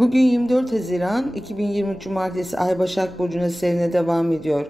Bugün 24 Haziran 2023 Cumartesi Ay Başak Burcu'na seyrine devam ediyor.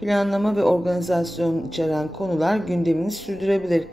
Planlama ve organizasyon içeren konular gündemini sürdürebilir.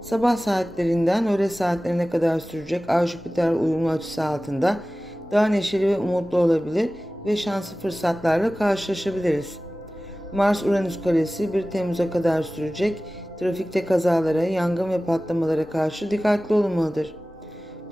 Sabah saatlerinden öğle saatlerine kadar sürecek Ay Jüpiter uyumlu açısı altında daha neşeli ve umutlu olabilir ve şanslı fırsatlarla karşılaşabiliriz. Mars-Uranüs karesi 1 Temmuz'a kadar sürecek. Trafikte kazalara, yangın ve patlamalara karşı dikkatli olunmalıdır.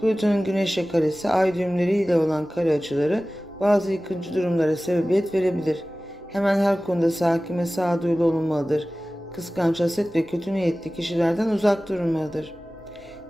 Plüton'un Güneş'e karesi ay düğümleri ile olan kare açıları bazı yıkıcı durumlara sebebiyet verebilir. Hemen her konuda sakin ve sağduyulu olunmalıdır. Kıskanç, haset ve kötü niyetli kişilerden uzak durulmalıdır.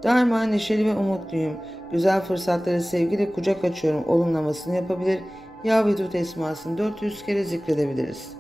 Daima neşeli ve umutluyum. Güzel fırsatları sevgiyle kucak açıyorum olumlamasını yapabilir. Ya ve Dut esmasını 400 kere zikredebiliriz.